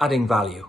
adding value.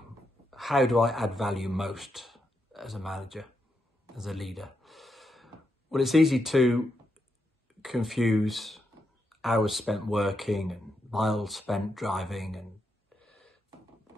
How do I add value most as a manager, as a leader? Well, it's easy to confuse hours spent working and miles spent driving and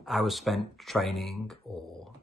hours spent training or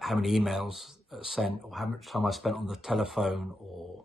how many emails sent or how much time I spent on the telephone or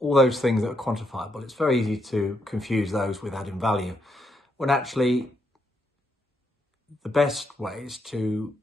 all those things that are quantifiable. It's very easy to confuse those with adding value when actually the best way is to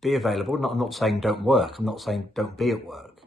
be available. Not, I'm not saying don't work. I'm not saying don't be at work,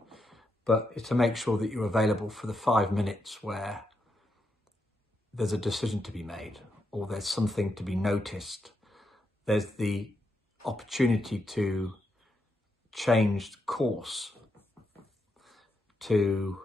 but it's to make sure that you're available for the five minutes where there's a decision to be made or there's something to be noticed. There's the opportunity to change course, to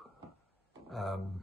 um,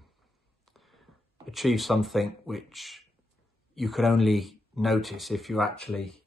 achieve something which you can only notice if you're actually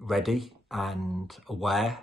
ready and aware.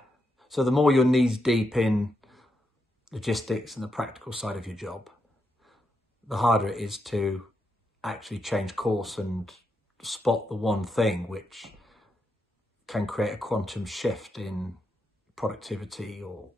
So the more you're knees deep in logistics and the practical side of your job, the harder it is to actually change course and spot the one thing which can create a quantum shift in productivity or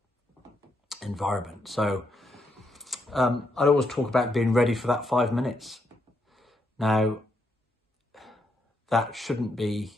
environment. So um, I'd always talk about being ready for that five minutes. Now, that shouldn't be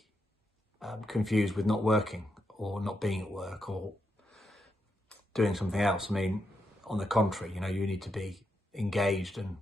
um, confused with not working or not being at work or doing something else. I mean, on the contrary, you know, you need to be engaged and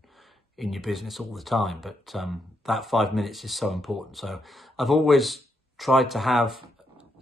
in your business all the time. But um, that five minutes is so important. So I've always tried to have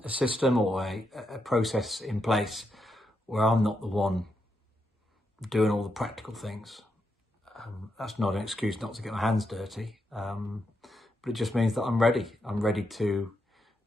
a system or a, a process in place where I'm not the one doing all the practical things. Um, that's not an excuse not to get my hands dirty, um, but it just means that I'm ready. I'm ready to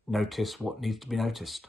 notice what needs to be noticed.